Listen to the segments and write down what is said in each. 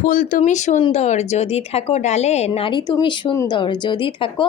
ফুল তুমি সুন্দর, যদি থাকো ডালে, নারী তুমি সুন্দর, যদি থাকো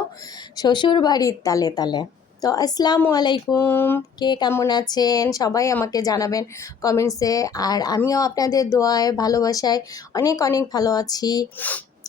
শ্বশুর বাড়ির তালে তালে। তো আসসালামু আলাইকুম, কে কেমন আছেন? সবাই আমাকে জানাবেন কমেন্টসে আর আমিও আপনাদের দোয়ায়, ভালোবাসায় অনেক অনেক ভালো আছি।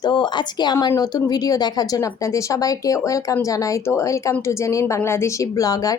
তো আজকে আমার নতুন ভিডিও দেখার জন্য আপনাদের সবাইকে ওয়েলকাম জানাই। তো welcome to Jenin Bangladeshi blogger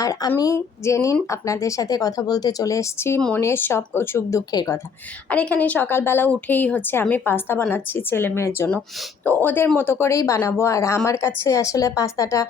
আর আমি জেনিন আপনাদের সাথে কথা বলতে চলে এসেছি, মনের সব সুখ দুঃখের কথা। আর এখানে সকালবেলা উঠেই হচ্ছে আমি পাস্তা বানাচ্ছি ছেলে মেয়ের জন্য। তো ওদের মতো করেই বানাবো। আর আমার কাছে আসলে পাস্তাটা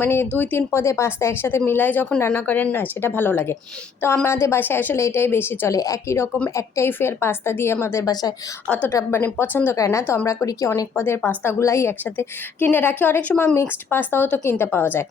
মানে দুই তিন পদে পাস্তা একসাথে মিলাই যখন রান্না করেন না, সেটা ভালো লাগে। তো আমাদের বাসায় আসলে এটাই বেশি চলে। একই রকম এক টাইপের পাস্তা দিয়ে আমাদের বাসায় অতটা মানে পছন্দ করে না। তো আমরা করি কি অনেক পদের পাস্তাগুলাই একসাথে কিনে রাখি। অনেক সময় মিক্সড পাস্তাও তো কিনতে পাওয়া যায়।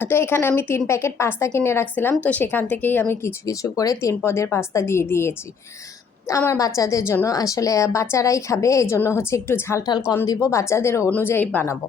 তো এখানে আমি তিন প্যাকেট পাস্তা কিনে রাখছিলাম, তো সেখান থেকেই আমি কিছু কিছু করে তিন পদের পাস্তা দিয়ে দিয়েছি। আমার বাচ্চাদের জন্য, আসলে বাচ্চারাই খাবে এই জন্য হচ্ছে একটু ঝাল ঠাল কম দিব বাচ্চাদের অনুযায়ী বানাবো।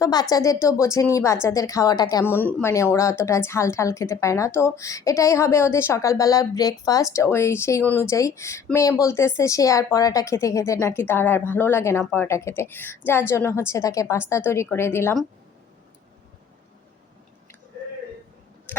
তো বাচ্চাদের তো বোঝেনি বাচ্চাদের খাওয়াটা কেমন মানে ওরা অতটা ঝাল ঠাল খেতে পায় না। তো এটাই হবে ওদের সকালবেলার ব্রেকফাস্ট ওই সেই অনুযায়ী মেয়ে বলতেছে সে আর পরাটা খেতে খেতে নাকি তার আর ভালো লাগে না পরাটা খেতে। যার জন্য হচ্ছে তাকে পাস্তা তৈরি করে দিলাম।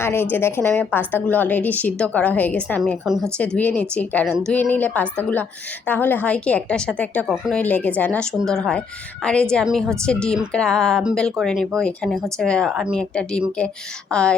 আর এই যে দেখেন, আমি পাস্তাগুলো অলরেডি সিদ্ধ করা হয়ে গেছে, আমি এখন হচ্ছে ধুয়ে নিচ্ছি। কারণ ধুয়ে নিলে পাস্তাগুলো, তাহলে হয় কি, একটার সাথে একটা কখনোই লেগে যায় না, সুন্দর হয়। আর এই যে আমি হচ্ছে ডিম ক্রাম্বেল করে নিব, এখানে হচ্ছে, আমি একটা ডিমকে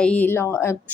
এই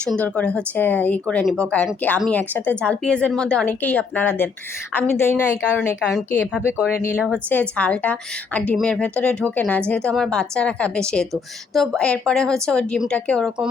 সুন্দর করে হচ্ছে ই করে নিব। কারণ কি, আমি একসাথে ঝাল পেঁয়াজের মধ্যে অনেকেই আপনারা দেন, আমি দেই না এই কারণে। কারণ কি, এভাবে করে নিলে হচ্ছে ঝালটা আর ডিমের ভেতরে ঢোকে না, যেহেতু আমার বাচ্চারা খাবে সেহেতু। তো এরপরে হচ্ছে ওই ডিমটাকে ওরকম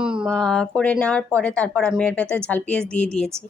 করে নেওয়ার পরে তারপর আমি এর ভেতরে ঝাল পেঁয়াজ দিয়ে দিয়েছি।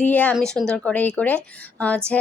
দিয়ে আমি সুন্দর করে এই করে হচ্ছে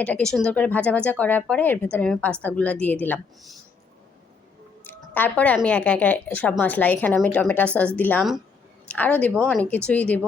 এটাকে সুন্দর করে ভাজা ভাজা করার পরে এর ভেতরে আমি পাস্তাগুলো দিয়ে দিলাম। তারপরে আমি একা একা সব মশলা, এখানে আমি টমেটো সস দিলাম। আরও দিব, অনেক কিছুই দিব।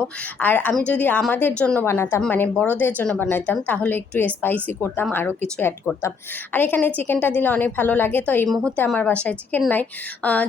আর আমি যদি আমাদের জন্য বানাতাম মানে বড়দের জন্য বানাতাম, তাহলে একটু স্পাইসি করতাম, আরও কিছু অ্যাড করতাম। আর এখানে চিকেনটা দিলে অনেক ভালো লাগে, তো এই মুহূর্তে আমার বাসায় চিকেন নাই।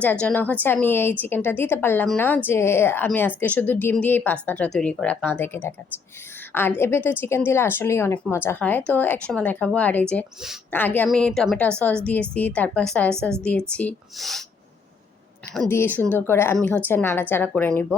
যার জন্য হচ্ছে আমি এই চিকেনটা দিতে পারলাম না, যে আমি আজকে শুধু ডিম দিয়েই পাস্তাটা তৈরি করে আপনাদেরকে দেখাচ্ছি। আর এবার তো চিকেন দিলে আসলেই অনেক মজা হয়, তো একসময় দেখাবো। আর এই যে, আগে আমি টমেটো সস দিয়েছি, তারপর সয়া সস দিয়েছি। দিয়ে সুন্দর করে আমি হচ্ছে নাড়াচাড়া করে নিব।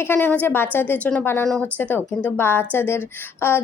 এখানে হচ্ছে বাচ্চাদের জন্য বানানো হচ্ছে তো, কিন্তু বাচ্চাদের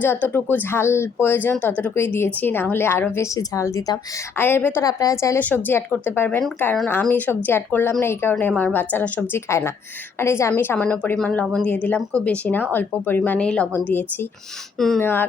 যতটুকু ঝাল প্রয়োজন ততটুকুই দিয়েছি, না হলে আরও বেশি ঝাল দিতাম। আর এর ভেতর আপনারা চাইলে সবজি অ্যাড করতে পারবেন, কারণ আমি সবজি অ্যাড করলাম না, এই কারণে আমার বাচ্চারা সবজি খায় না। আর এই যে আমি সামান্য পরিমাণ লবণ দিয়ে দিলাম, খুব বেশি না, অল্প পরিমাণেই লবণ দিয়েছি।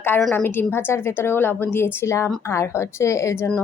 কারণ আমি ডিম ভাজার ভেতরেও লবণ দিয়েছিলাম, আর হচ্ছে এর জন্য,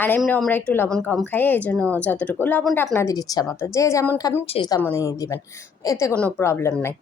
আর এমনি আমরা একটু লবণ কম খাই, এই জন্য যতটুকু, লবণটা আপনাদের ইচ্ছা মতো, যে যেমন খাবেন সে তেমনই দিবেন। এতে কোনো প্রবলেম নাই।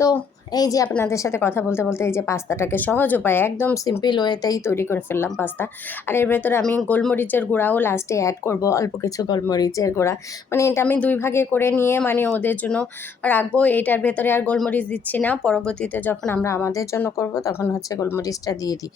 তো এই যে আপনাদের সাথে কথা বলতে বলতে এই যে পাস্তাটাকে সহজ উপায়, একদম সিম্পল ওয়েতেই তৈরি করে ফেললাম পাস্তা। আর এর ভেতরে আমি গোলমরিচের গুঁড়াও লাস্টে অ্যাড করব, অল্প কিছু গোলমরিচের গুঁড়া। মানে এটা আমি দুই ভাগে করে নিয়ে মানে ওদের জন্য রাখব। এইটার ভেতরে আর গোলমরিচ দিচ্ছি না। পরবর্তীতে যখন আমরা আমাদের জন্য করব, তখন হচ্ছে গোলমরিচটা দিয়ে দিই।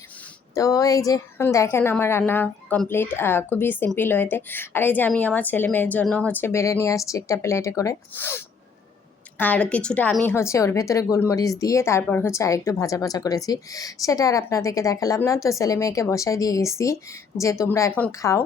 তো এই যে দেখেন আমার রান্না কমপ্লিট খুবই সিম্পল হয়েতে আর এই যে আমি আমার ছেলে মেয়ের জন্য হচ্ছে বেড়ে নিয়ে আসছি একটা প্লেটে করে। আর কিছুটা আমি হচ্ছে ওর ভেতরে গোলমরিচ দিয়ে তারপর হচ্ছে আরেকটু ভাজা ভাজা করেছি। সেটা আর আপনাদেরকে দেখালাম না। তো ছেলে মেয়েকে বসাই দিয়ে গেছি যে তোমরা এখন খাও।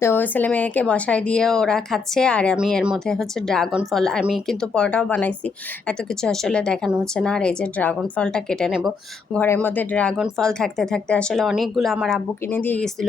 তো ছেলে মেয়েকে বসায় দিয়ে ওরা খাচ্ছে আর আমি এর মধ্যে হচ্ছে ড্রাগন ফল আমি কিন্তু পরোটাও বানাইছি। এত কিছু আসলে দেখানো হচ্ছে না। আর এই যে ড্রাগন ফলটা কেটে নেব। ঘরের মধ্যে ড্রাগন ফল থাকতে থাকতে আসলে অনেকগুলো আমার আব্বু কিনে দিয়ে গেছিল।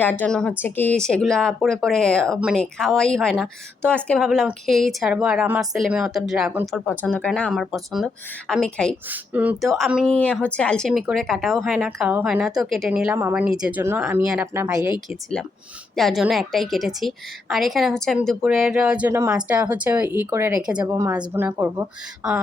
যার জন্য হচ্ছে কি সেগুলো পড়ে আহ, মানে খাওয়াই হয় না। তো আজকে ভাবলাম খেয়েই ছাড়বো। আর আমার ছেলে মেয়ে অত ড্রাগন ফল পছন্দ করে না আমার পছন্দ আমি খাই। তো আমি হচ্ছে আলসেমি করে কাটাও হয় না খাওয়াও হয় না। তো কেটে নিলাম আমার নিজের জন্য। আমি আর আপনার ভাইয়াই খেয়েছিলাম। যার জন্য একটাই কেটেছি। আর এখানে হচ্ছে আমি দুপুরের জন্য মাছটা হচ্ছে ই করে রেখে যাব, মাছ ভুনা করব।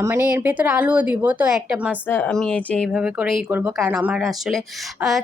মানে এর ভেতরে আলুও দিব, তো একটা মাছ আমি এই যে এইভাবে করে ই করব, কারণ আমার আসলে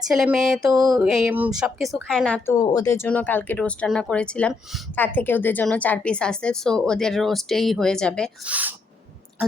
ছেলে মেয়ে তো এই সব কিছু খায় না, তো ওদের জন্য কালকে রোস্ট রান্না করেছিলাম। তার থেকে ওদের জন্য চার পিস আসে সো ওদের রোস্টেই হয়ে যাবে।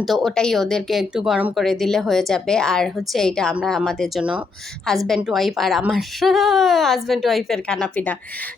তো ওটাই ওদেরকে একটু গরম করে দিলে হয়ে যাবে। আর হচ্ছে এইটা আমরা আমাদের জন্য হাজব্যান্ড ওয়াইফ আর আমার হাজব্যান্ড ওয়াইফের খানা পিনা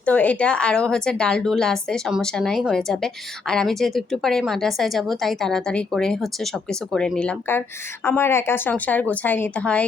তো এটা আরও হচ্ছে ডাল ডুল আছে, সমস্যা নাই, হয়ে যাবে। আর আমি যেহেতু একটু পরে মাদ্রাসায় যাব, তাই তাড়াতাড়ি করে হচ্ছে সব কিছু করে নিলাম। কারণ আমার একা সংসার গোছায় নিতে হয়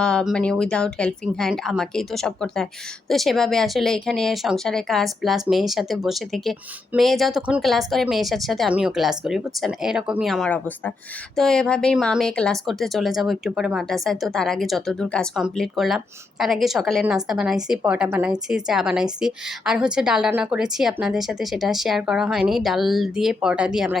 মানে উইদাউট হেল্পিং হ্যান্ড আমাকেই তো সব করতে হয়। তো সেভাবে আসলে এখানে সংসারের কাজ প্লাস মেয়ের সাথে বসে থেকে, মেয়ে যতক্ষণ ক্লাস করে, মেয়ের সাথে সাথে আমিও ক্লাস করি, বুঝছেন? এরকমই আমার অবস্থা। তো এভাবেই মা মেয়ে ক্লাস করতে চলে যাব একটু পরে মাদ্রাসায়। তো তার আগে যতদূর কাজ কমপ্লিট করলাম, তার আগে সকালের নাস্তা বানাইছি, পরোটা বানাইছি, চা বানাইছি। আর হচ্ছে ডাল রান্না করেছি, আপনাদের সাথে সেটা শেয়ার করা হয়নি। ডাল দিয়ে, পরোটা দিয়ে আমরা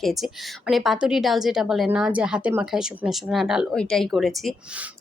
খেয়েছি। মানে পাতুরি ডাল যেটা বলে না, যে হাতে মাখায় শুকনো শুকনো ডাল, ওইটাই করেছি।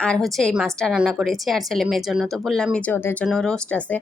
আর হচ্ছে এই মাছটা রান্না করেছি। আর ছেলে মেয়ের জন্য তো বললামই যে ওদের জন্য রোস্ট আছে।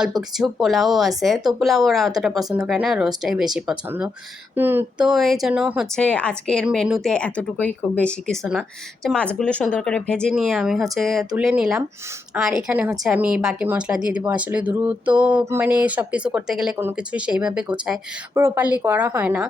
অল্প কিছু পোলাও আছে। তো পোলাও ওরা অতটা পছন্দ করে না, রোস্টটাই বেশি পছন্দ। তো এই জন্য হচ্ছে আজকের মেনুতে এতটুকুই খুব বেশি কিছু না। যে মাছগুলো সুন্দর করে ভেজে নিয়ে আমি হচ্ছে তুলে নিলাম। আর এখানে হচ্ছে আমি বাকি মশলা দিয়ে দিব। আসলে দ্রুত মানে সব কিছু করতে গেলে কোনো কিছুই সেইভাবে গোছায় প্রপারলি করা হয় না।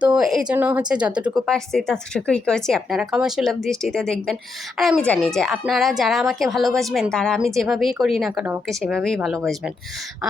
তো এই জন্য হচ্ছে যতটুকু পারছি ততটুকুই করেছি। আপনারা ক্ষমা সুলভ দৃষ্টিতে দেখবেন। আর আমি জানি যে আপনারা যারা আমাকে ভালোবাসবেন, তারা আমি যেভাবেই করি না কেন, আমাকে সেভাবেই ভালোবাসবেন।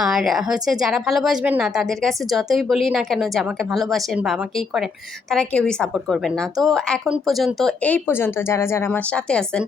আর হচ্ছে যারা ভালোবাসবেন না, তাদের কাছে যতই বলি না কেন যে আমাকে ভালোবাসেন বা আমাকেই করেন, তারা কেউই সাপোর্ট করবেন না। তো এখন পর্যন্ত, এই পর্যন্ত যারা যারা আমার সাথে আছেন,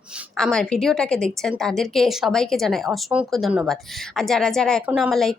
আমার ভিডিওটাকে দেখছেন, তাদেরকে, সবাইকে জানাই অসংখ্য ধন্যবাদ। আর যারা যারা এখনও আমার লাইক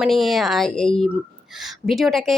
মানে এই ভিডিওটাকে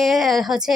হচ্ছে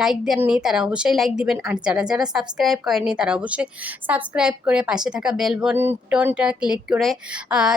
লাইক দেননি, তারা অবশ্যই লাইক দিবেন। আর যারা যারা সাবস্ক্রাইব করেননি, তারা অবশ্যই সাবস্ক্রাইব করে পাশে থাকা বেল বটনটা ক্লিক করে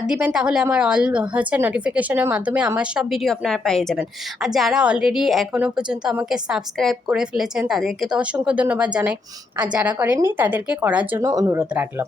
দিবেন। তাহলে আমার অল হচ্ছে নোটিফিকেশনের মাধ্যমে আমার সব ভিডিও আপনারা পেয়ে যাবেন। আর যারা অলরেডি এখনও পর্যন্ত আমাকে সাবস্ক্রাইব করে ফেলেছেন, তাদেরকে তো অসংখ্য ধন্যবাদ জানাই। আর যারা করেননি, তাদেরকে করার জন্য অনুরোধ রাখলাম।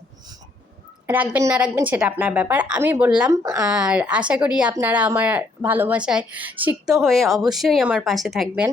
রাখবেন না রাখবেন সেটা আপনার ব্যাপার। আমি বললাম, আর আশা করি আপনারা আমার ভালোবাসায় সিক্ত হয়ে অবশ্যই আমার পাশে থাকবেন।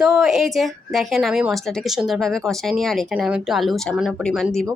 তো এই যে দেখেন আমি মশলাটাকে সুন্দরভাবে কষাই নিই আর এখানে আমি একটু আলু সামান্য পরিমাণ দিব।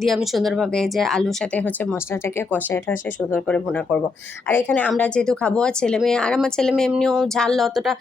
দিয়ে আমি সুন্দরভাবে যে আলুর সাথে হচ্ছে মশলাটাকে কষায় টষায় সুন্দর করে ভুনা করব। আর এখানে আমরা যেহেতু খাব আর ছেলে মেয়ে, আর আমার ছেলে মেয়ে এমনিও ঝাল অতটা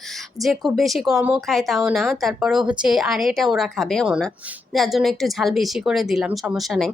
যে খুব বেশি কমও খায় তাও না, তারপরেও হচ্ছে, আর এটা ওরা খাবেও না। যার জন্য একটু ঝাল বেশি করে দিলাম, সমস্যা নেই।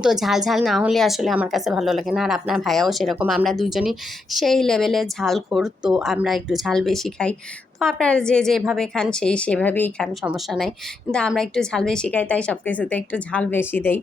তো ঝাল ঝাল না হলে আসলে আমার কাছে ভালো লাগে না। আর আপনার ভাইয়াও সেরকম, আমরা দুইজনই সেই লেভেলে ঝাল খোর তো আমরা একটু ঝাল বেশি খাই। তো আপনারা যে যেভাবে খান সেই সেভাবেই খান, সমস্যা নাই। কিন্তু আমরা একটু ঝাল বেশি খাই, তাই সব কিছুতে একটু ঝাল বেশি দেই।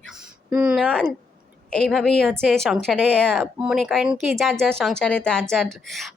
এইভাবেই হচ্ছে সংসারে মনে করেন কি, যার যার সংসারে তার যার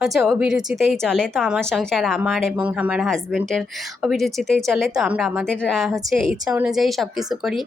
হচ্ছে অভিরুচিতেই চলে। তো আমার সংসার আমার এবং আমার হাজব্যান্ডের অভিরুচিতেই চলে। তো আমরা আমাদের হচ্ছে ইচ্ছা অনুযায়ী সব কিছু করি।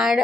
আর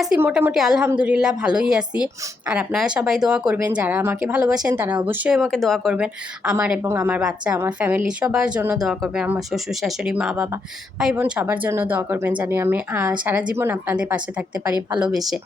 আছি, মোটামুটি আলহামদুলিল্লাহ ভালোই আছি। আর আপনারা সবাই দোয়া করবেন, যারা আমাকে ভালোবাসেন তারা অবশ্যই আমাকে দোয়া করবেন। আমার এবং আমার বাচ্চা, আমার ফ্যামিলি সবার জন্য দোয়া করবেন, আমার শ্বশুর, শাশুড়ি, মা, বাবা, ভাই, বোন সবার জন্য দোয়া করবেন, জানি আমি সারা জীবন আপনাদের পাশে থাকতে পারি, ভালোবেসে।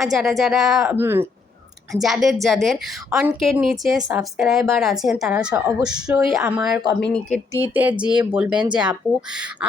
আর যারা যারা যাদের যাদের অনকের নিচে সাবস্ক্রাইবার আছেন, তারা অবশ্যই আমার কমিউনিকেটিতে যে বলবেন যে, আপু,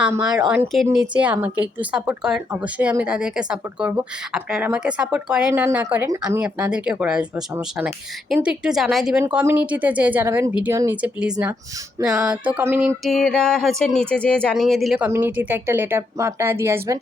আমার অনকের নিচে আমাকে একটু সাপোর্ট করেন, অবশ্যই আমি তাদেরকে সাপোর্ট করব। আপনারা আমাকে সাপোর্ট করেন আর না করেন, আমি আপনাদেরকে করে আসব, সমস্যা নাই। কিন্তু একটু জানাই দিবেন কমিউনিটিতে যে জানাবেন, ভিডিওর নিচে প্লিজ না। তো কমিউনিটিরা হচ্ছে নিচে যে জানিয়ে দিলে কমিউনিটিতে একটা লেটার আপনারা দিয়ে আসবেন।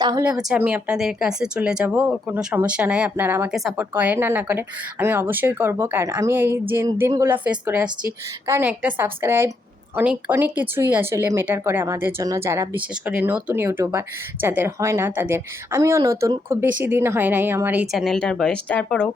তাহলে হচ্ছে আমি আপনাদের কাছে চলে যাব, কোনো সমস্যা নাই। আপনারা আমাকে সাপোর্ট করেন না না করেন আমি অবশ্যই করব। কারণ আমি এই যে দিনগুলো ফেস করে আসছি, কারণ একটা সাবস্ক্রাইব অনেক অনেক কিছুই আসলে মেটার করে আমাদের জন্য। যারা বিশেষ করে নতুন ইউটিউবার যাদের হয় না তাদের। আমিও নতুন, খুব বেশি দিন হয় নাই আমার এই চ্যানেলটার বয়স। তারপরেও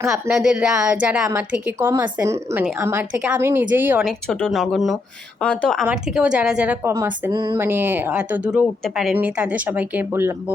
আপনাদের যারা আমার থেকে কম আছেন মানে আমার থেকে, আমি নিজেই অনেক ছোট, নগণ্য তো আমার থেকেও যারা যারা কম আছেন মানে এত দূরও উঠতে পারেননি, তাদের সবাইকে বলব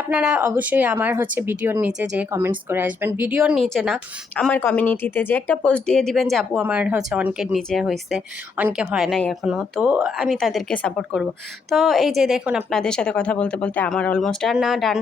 আপনারা অবশ্যই আমার হচ্ছে ভিডিওর নিচে যে কমেন্টস করে আসবেন। ভিডিওর নিচে না, আমার কমিউনিটিতে যে একটা পোস্ট দিয়ে দিবেন যে, আপু, আমার হচ্ছে অনেকের নিচে হয়েছে অনেকে হয় নাই এখনও তো আমি তাদেরকে সাপোর্ট করব। তো এই যে দেখুন, আপনাদের সাথে কথা বলতে বলতে আমার অলমোস্ট আর না ডান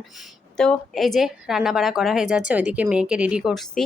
তো এই যে রান্না বাড়া করা হয়ে যাচ্ছে, ওইদিকে মেয়েকে রেডি করছি।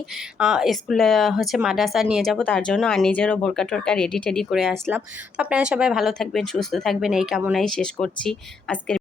স্কুলে হচ্ছে মাদ্রাসা নিয়ে যাব, তার জন্য আর নিজেরও বোরকা টোরকা রেডি টেডি করে আসলাম। তো আপনারা সবাই ভালো থাকবেন, সুস্থ থাকবেন, এই কামনাই শেষ করছি। আজকের